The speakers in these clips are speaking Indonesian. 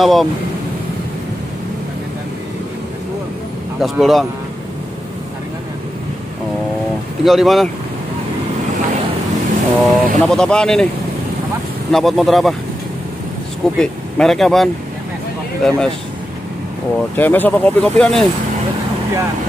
Kenapa om? dashboard doang? Oh, tinggal di mana? Oh, knalpot apaan ini? apa? Knalpot motor apa? Scoopy. Mereknya apaan? CMS. Oh, CMS apa kopi-kopian nih?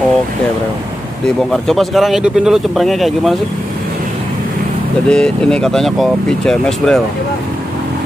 Oke, bro. Dibongkar. Coba sekarang hidupin dulu cemprengnya kayak gimana sih? Jadi ini katanya kopi CMS, bro.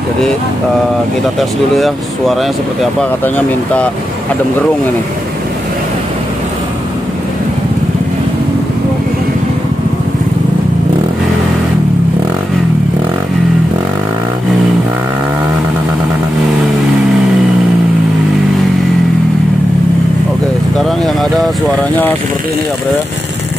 Jadi eh, kita tes dulu ya suaranya seperti apa. Katanya minta adem gerung ini. Oke, sekarang yang ada suaranya seperti ini ya, bro ya.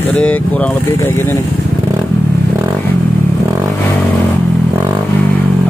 Jadi kurang lebih kayak gini nih.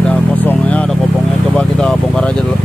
Ada kosongnya, ada kopongnya. Coba kita bongkar aja dulu.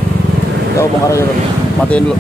Coba bongkar aja. Matiin dulu.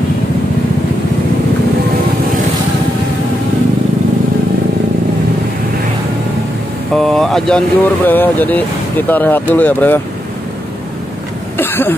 Eh, ajan juhur bro ya. Jadi kita rehat dulu ya bro ya.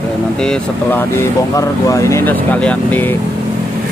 Oke, nanti setelah dibongkar gua ini udah sekalian di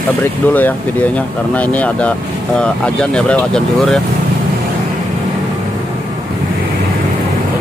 break dulu ya videonya karena ini ada eh, ajan ya bro, ajan juhur ya.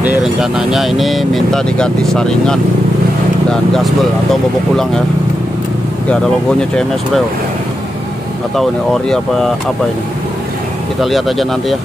Jadi rencananya ini minta diganti saringan dan gasbel atau bobok ulang ya. Oke, ada logonya CMS bro. Nggak tahu nih ori apa apa ini. Kita lihat aja nanti ya.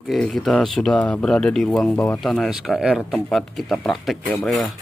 Oke, kita sudah berada di ruang bawah tanah SKR tempat kita praktek ya, Bro ya.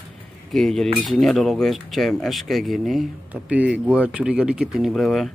Oke, jadi di sini ada logo CMS kayak gini, tapi gua curiga dikit ini, Bro ya.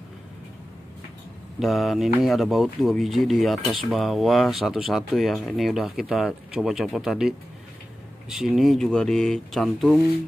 Dan ini ada baut dua biji di atas bawah satu-satu ya. Ini udah kita coba copot tadi. Di sini juga dicantum.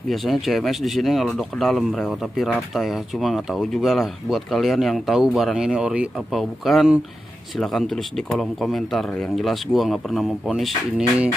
Biasanya CMS di sini ngelodok ke dalam bro tapi rata ya. Cuma nggak tahu juga lah. Buat kalian yang tahu barang ini ori apa bukan silahkan tulis di kolom komentar. Yang jelas gua nggak pernah memponis ini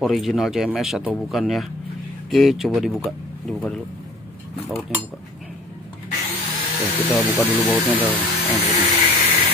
original CMS atau bukan ya. Oke coba dibuka. Dibuka dulu. Bautnya buka Oke, kita buka dulu bautnya. Oh, bautnya.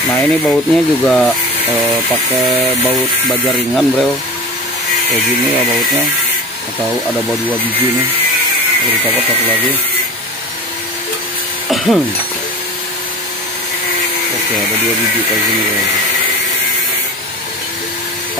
nah ini bautnya juga eh, pakai baut baja ringan bro. Kayak gini ya bautnya. Atau ada baut dua biji nih Baru copot satu lagi. Oke ada dua biji kayak gini bro.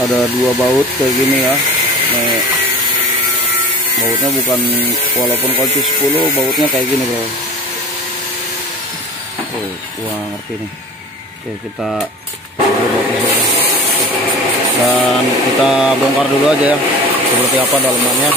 Ada dua baut kayak gini ya. Nah, bautnya bukan walaupun kunci 10 bautnya kayak gini bro oh wah ngerti nih. Oke kita dan kita bongkar dulu aja ya seperti apa dalamannya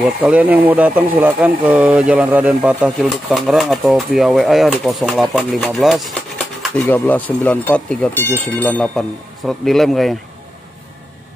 buat kalian yang mau datang silakan ke Jalan Raden Patah Ciledug Tangerang atau via WA ya di 0815 1394 3798. Seret dilem kayaknya.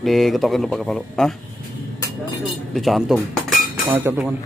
Digetokin dulu pakai palu. Ah? Dicantum. Mana cantuman?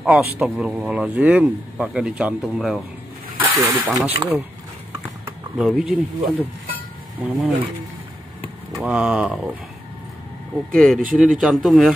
Astagfirullahalazim, pakai dicantum, Bro. Oke, aduh panas, Bro. Berapa biji nih? Cantum. Mana-mana nih? Wow. Oke, di sini dicantum ya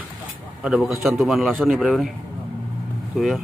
ada bekas cantuman lasan nih bro nih. Tuh ya.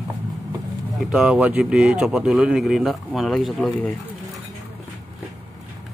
Kita wajib dicopot dulu ini gerinda. Mana lagi satu lagi kayak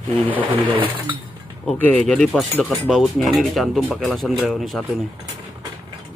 ini satu nih bro oke jadi pas dekat bautnya ini dicantum pakai lasan bro ini satu nih.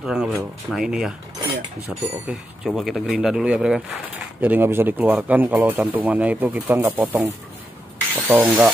Terang bro nah ini ya. Iya. ini satu. Oke coba kita gerinda dulu ya bro ya. Jadi nggak bisa dikeluarkan kalau cantumannya itu kita nggak potong. Atau nggak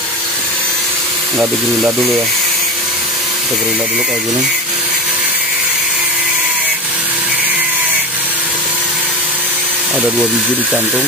nggak digerinda dulu ya. Kita gerinda dulu kayak gini ada dua biji dicantum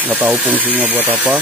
nggak tahu fungsinya buat apa.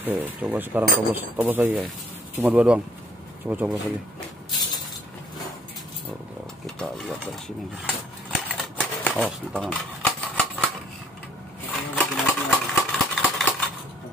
Oke coba sekarang coblos coblos lagi ya. Cuma dua doang. Coba coblos lagi. Kita lihat dari sini. Awas di tangan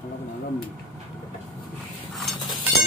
Kurang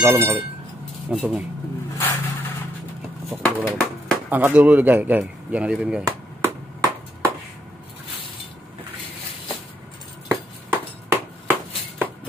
dalam kali ngantumnya Tok dulu dalam angkat dulu guys guys jangan diitin guys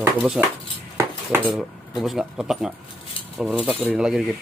Udah kebes nggak? Kebes nggak? Retak nggak? Kalau retak gerin lagi dikit.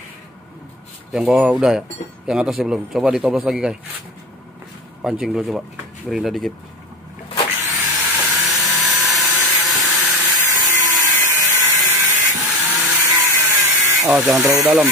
Yang bawah udah ya? Yang atasnya belum. Coba ditoblos lagi kai. Pancing dulu coba. Gerinda dikit. Oh, jangan terlalu dalam.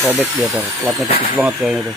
Robek dia tar. Platnya tipis banget kayaknya tuh.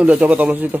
udah coba toblos itu.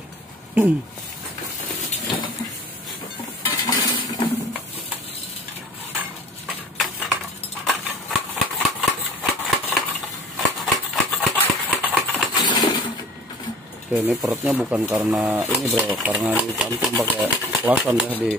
Oke, ini perutnya bukan karena ini bro, karena dicantum pakai pelasan ya di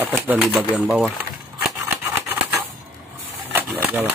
atas dan di bagian bawah. Jalan.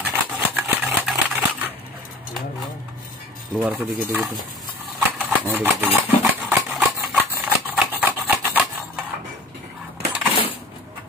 Keluar sedikit gitu. Oh, dikit dikit.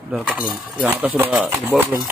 Udah retak belum? Yang atas sudah jebol belum?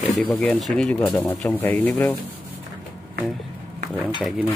Oke di bagian sini juga ada macam kayak ini bro eh, keren kayak gini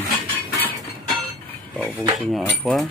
tahu fungsinya apa.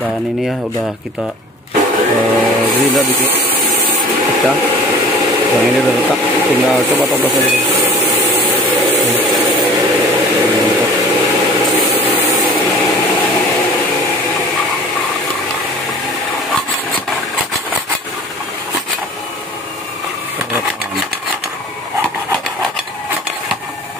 Dan ini ya udah kita eh, gerinda dikit. Pecah. Yang ini udah retak. Tinggal coba toblos aja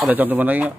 Ada cantuman lagi nggak?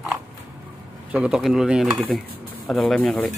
Coba getokin dulu nih yang dikit nih. Ada lemnya kali.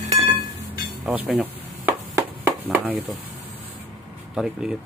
Awas penyok. Nah gitu. Tarik dikit.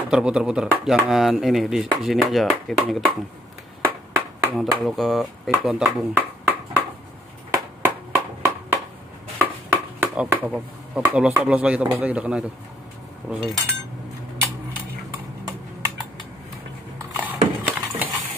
Puter puter puter. Jangan ini di, di sini aja itunya ketuk nih. Jangan terlalu ke ituan tabung. Up, up, up, up, tablas, tablas lagi, tablas lagi, udah kena itu. Tablas lagi.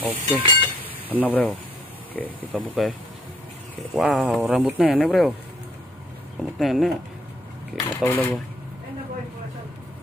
Oke, kena bro. Oke, kita buka ya. Oke, wow, rambut nenek bro. Rambut nenek. Oke, nggak tahu lah gua.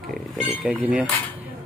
Oke, jadi kayak gini ya.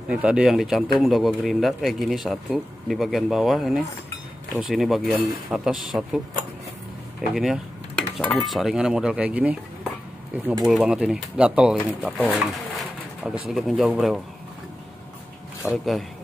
Ini tadi yang dicantum udah gua gerinda kayak gini satu di bagian bawah ini. Terus ini bagian atas satu. Kayak gini ya. Cabut saringannya model kayak gini. Ih, ngebul banget ini. Gatel ini, gatel ini. Agak sedikit menjauh bro. Tarik guys.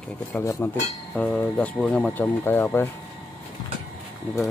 Oke, kita lihat nanti eh, gaspolnya macam kayak apa ya. Ini bro.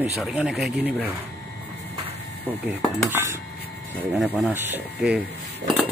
Nih saringannya kayak gini bro. Oke panas. Saringannya panas. Oke.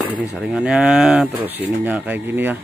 Ini saringannya, terus ininya kayak gini ya.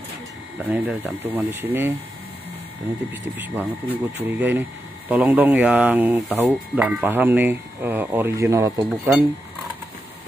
Dan ini ada cantuman di sini. Dan ini tipis-tipis banget ini gue curiga ini. Tolong dong yang tahu dan paham nih eh, original atau bukan.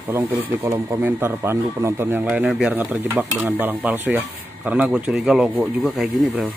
Tolong tulis di kolom komentar pandu penonton yang lainnya biar nggak terjebak dengan barang palsu ya karena gue curiga logo juga kayak gini bro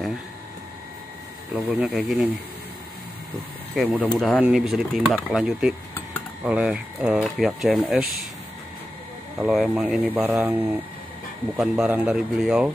ya. Logonya kayak gini nih. Tuh. oke mudah-mudahan ini bisa ditindak lanjuti oleh eh, pihak CMS kalau emang ini barang bukan barang dari beliau.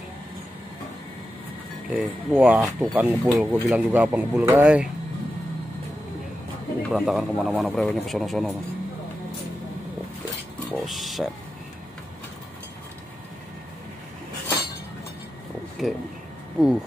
Oke wah tuh kan ngebul. Gue bilang juga apa ngebul guys. Berantakan ke mana-mana brewnya ke sono-sono oke boset Oke. Uh.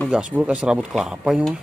Ini gasbul kayak serabut kelapa ini mah.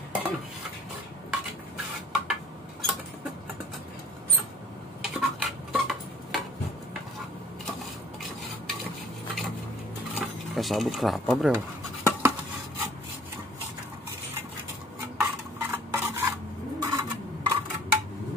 Kayak sabut kelapa, Bro.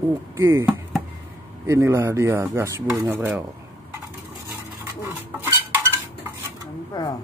Oke. Inilah dia gasbulnya, Bro. Kosong.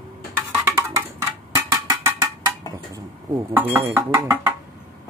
Uh, ngebul ya, ngebul ya.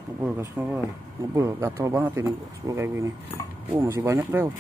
Ngebul, gas ngebul. Ngebul, gatel banget ini sepuluh kayak gini. Uh, masih banyak bro.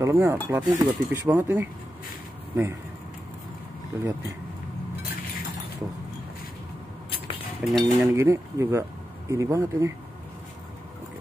Dalamnya platnya juga tipis banget ini. Nih. Kita lihat nih. Tuh. Penyan-penyan gini juga ini banget ini. Oke.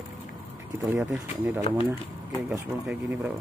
Kita lihat ya, ini dalamannya. Oke, gaspol kayak gini bro.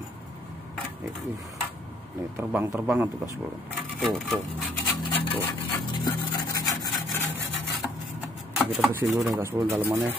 Nih, uh. Nih, terbang-terbangan tuh gaspol. Tuh, tuh. Tuh. kita bersihin dulu nih gaspol dalamannya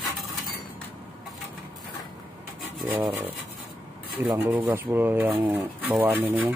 biar hilang dulu gaspol yang bawaan ininya.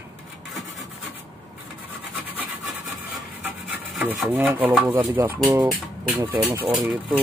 Biasanya kalau gue ganti gaspol punya CMS ori itu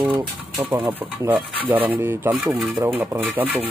apa nggak nggak jarang dicantum bro nggak pernah dicantum.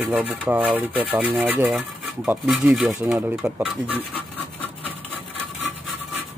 Tinggal buka lipetannya aja ya. 4 biji biasanya ada lipat 4 biji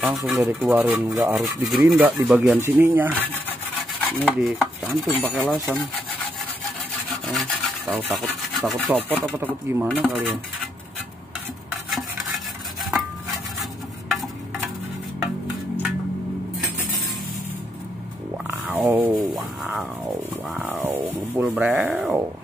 langsung dari keluarin nggak harus digerinda di bagian sininya. Ini dicantum pakai lasan eh, tahu takut takut copot apa takut gimana kali ya? Wow wow wow. Ngebul bro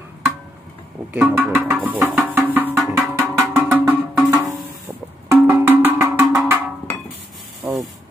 oke ngebul ngebul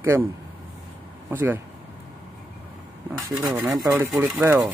oke masih guys? Masih bro. Nempel di kulit bro.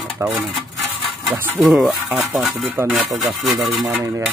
Nggak tahu nih. Gaspul apa sebutannya atau gaspul dari mana ini ya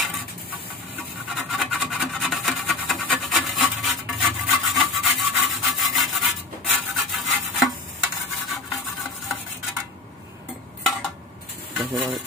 coba lihat.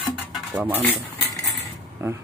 Kelamaan tuh. Nah,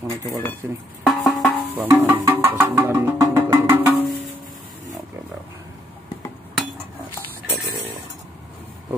mana coba lihat sini? Kelamaan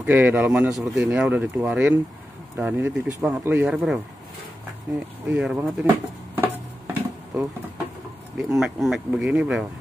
oke dalamannya seperti ini ya udah dikeluarin. Dan ini tipis banget liar bro. Ini liar banget ini. Tuh di emek-emek begini bro.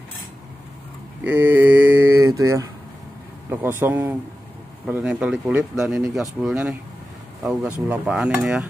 Gitu ya. Udah kosong pada nempel di kulit dan ini gaspulnya nih. Tahu gaspul apaan ini ya.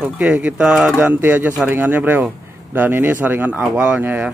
Oke kita ganti aja saringannya bro. Dan ini saringan awalnya ya.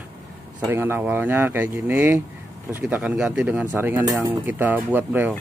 Saringan awalnya kayak gini. Terus kita akan ganti dengan saringan yang kita buat bro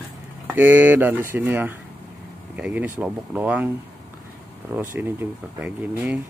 oke dan di sini ya. Kayak gini selobok doang. Terus ini juga kayak gini.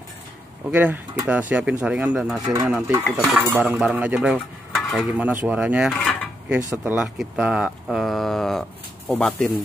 Oke deh kita siapin saringan dan hasilnya nanti kita tunggu bareng-bareng aja bro kayak gimana suaranya ya. Oke setelah kita uh, obatin.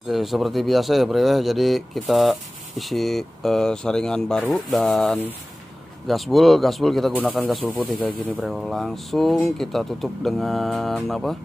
Oke seperti biasa ya bro ya. Jadi kita isi uh, saringan baru dan gasbul gasbul kita gunakan gasbul putih kayak gini bro langsung kita tutup dengan apa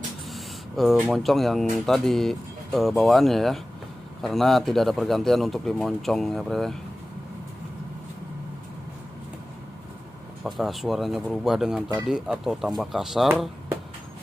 uh, moncong yang tadi uh, bawaannya ya karena tidak ada pergantian untuk dimoncong ya bro ya apakah suaranya berubah dengan tadi atau tambah kasar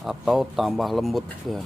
atau tambah lembut ya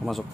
masuk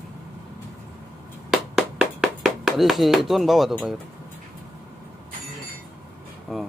tadi si ituan bawah tuh Pak Yur. Oh.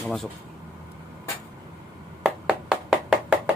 Nggak masuk.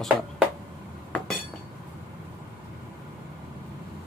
Pas nggak?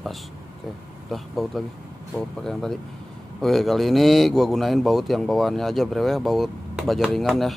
Pas. Oke, udah baut lagi. Baut pakai yang tadi. Oke, kali ini gua gunain baut yang bawaannya aja bro ya, baut baja ringan ya.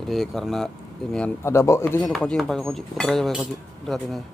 Jadi karena ini ada baut itunya tuh kunci pakai kunci, putar aja pakai kunci. Derat ini.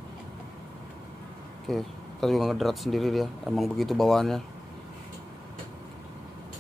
Oke, kita juga ngederat sendiri dia. Emang begitu bawaannya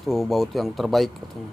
tuh baut yang terbaik katanya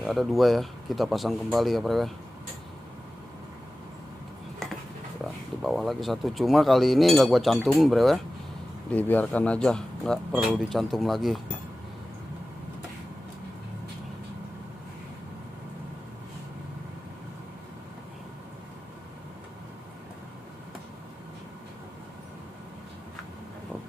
ya, ada dua ya kita pasang kembali ya bro ya ya di bawah lagi satu cuma kali ini nggak gua cantum bro ya dibiarkan aja nggak perlu dicantum lagi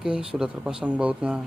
Oke, sudah terpasang bautnya.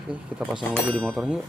Oke, kita pasang lagi di motornya.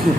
Oke,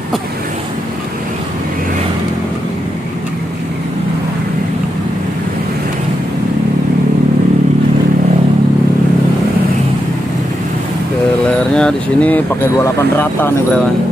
layarnya di sini pakai 28 rata nih, Bro.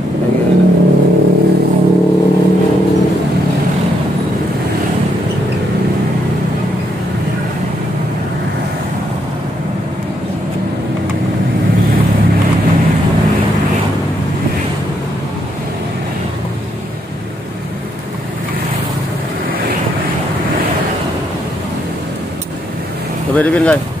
Coba hidupin guys.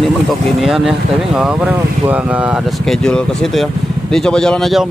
Ini mentok ginian ya tapi nggak apa apa gua nggak ada schedule ke situ ya dicoba jalan aja om.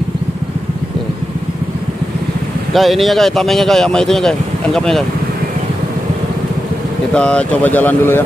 Guys, ininya guys, tamengnya guys, sama itunya guys, engkapnya guys. Kita coba jalan dulu ya,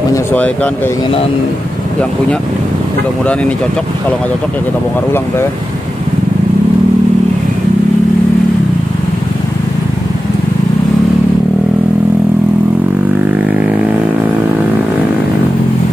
menyesuaikan keinginan yang punya. Mudah-mudahan ini cocok. Kalau nggak cocok ya kita bongkar ulang deh.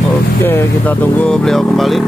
Oke, kita tunggu beliau kembali.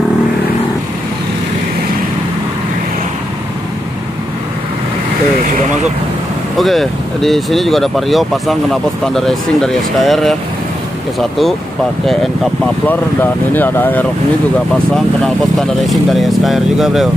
Oke, sudah masuk. Oke, di sini juga ada Vario pasang knalpot standar racing dari SKR ya. Oke, satu pakai NCAP muffler dan ini ada aerox ini juga pasang knalpot standar racing dari SKR juga, Bro.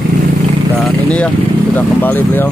Dan ini ya sudah kembali beliau.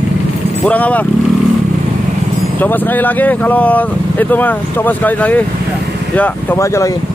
Kurang apa? Coba sekali lagi kalau itu mah coba sekali lagi. Ya, coba aja lagi.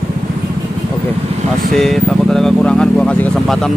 Masih takut ada kekurangan gua kasih kesempatan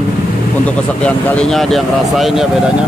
untuk kesekian kalinya dia ngerasain ya bedanya.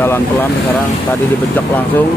Jalan pelan sekarang, tadi dibejak langsung.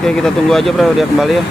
Oke, kita tunggu aja bro dia kembali ya.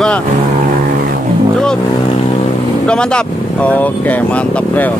Gimana? Cukup? Udah mantap? Oke, mantap bro.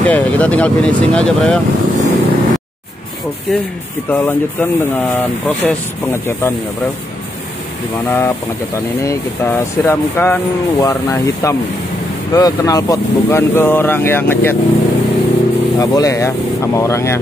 Oke, kita tinggal finishing aja bro ya. Oke, kita lanjutkan dengan proses pengecetan ya bro. Di mana pengecetan ini kita siramkan warna hitam ke knalpot, bukan ke orang yang ngecat. Nggak boleh ya sama orangnya.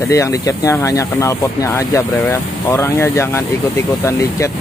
Jadi yang dicatnya hanya knalpotnya aja bro ya. Orangnya jangan ikut-ikutan dicat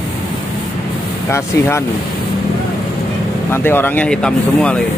kasihan nanti orangnya hitam semua lagi.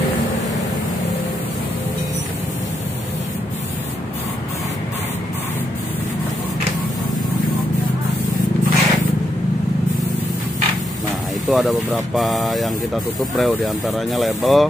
Nah itu ada beberapa yang kita tutup bro. Di antaranya label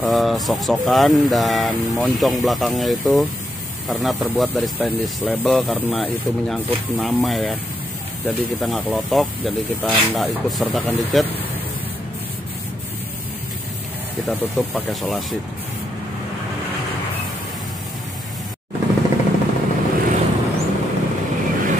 eh, sok-sokan dan moncong belakangnya itu karena terbuat dari stainless label karena itu menyangkut nama ya. Jadi kita nggak kelotok jadi kita nggak ikut sertakan di cat kita tutup pakai solasi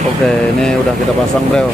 oke ini udah kita pasang bro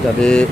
jadi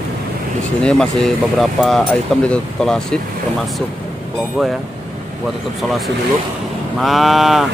di sini masih beberapa item ditutup solasi termasuk logo ya buat tutup solasi dulu nah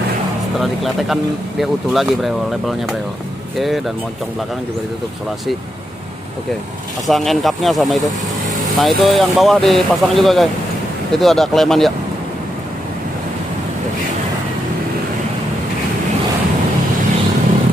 setelah dikletek kan dia utuh lagi bro labelnya bro Oke, dan moncong belakang juga ditutup solasi. Oke, pasang end capnya sama itu. Nah itu yang bawah dipasang juga guys. Itu ada kleman ya.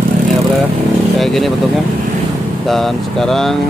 Nah ini bro ya, kayak gini bentuknya. Dan sekarang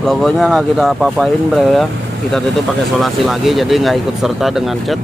logonya nggak kita apa-apain bro ya. Kita tutup pakai solasi lagi, jadi nggak ikut serta dengan cat.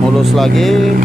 Mulus lagi,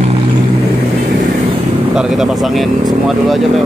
ntar kita pasangin semua dulu aja bro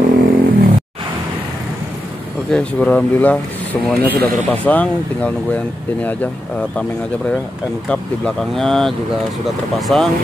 oke syukur alhamdulillah semuanya sudah terpasang tinggal nunggu yang ini aja uh, tameng aja bro ya end cap di belakangnya juga sudah terpasang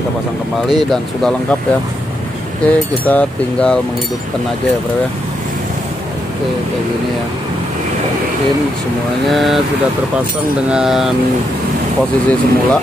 kita pasang kembali dan sudah lengkap ya. Oke kita tinggal menghidupkan aja ya bro ya. Oke kayak gini ya. Mungkin semuanya sudah terpasang dengan posisi semula.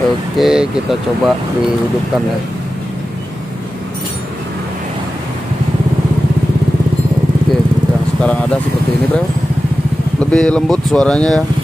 Oke kita coba dihidupkan ya sekarang ada seperti ini bro lebih lembut suaranya ya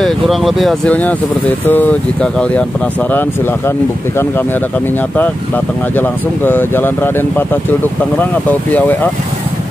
Oke, kurang lebih hasilnya seperti itu. Jika kalian penasaran, silahkan buktikan kami ada kami nyata. Datang aja langsung ke Jalan Raden Patah Cilduk Tangerang atau via WA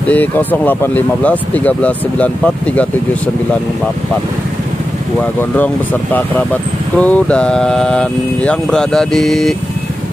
di 0815 1394 3798. Gua Gondrong beserta kerabat kru dan yang berada di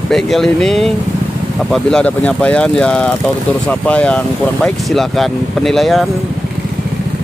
bengkel ini apabila ada penyampaian ya atau tutur sapa yang kurang baik silahkan penilaian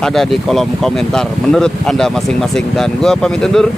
ada di kolom komentar menurut anda masing-masing. Dan gue pamit undur.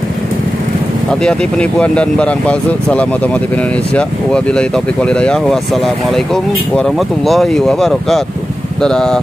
Hati-hati penipuan dan barang palsu. Salam otomotif Indonesia. Wabillahi taufiq walhidayah wassalamualaikum warahmatullahi wabarakatuh. Dadah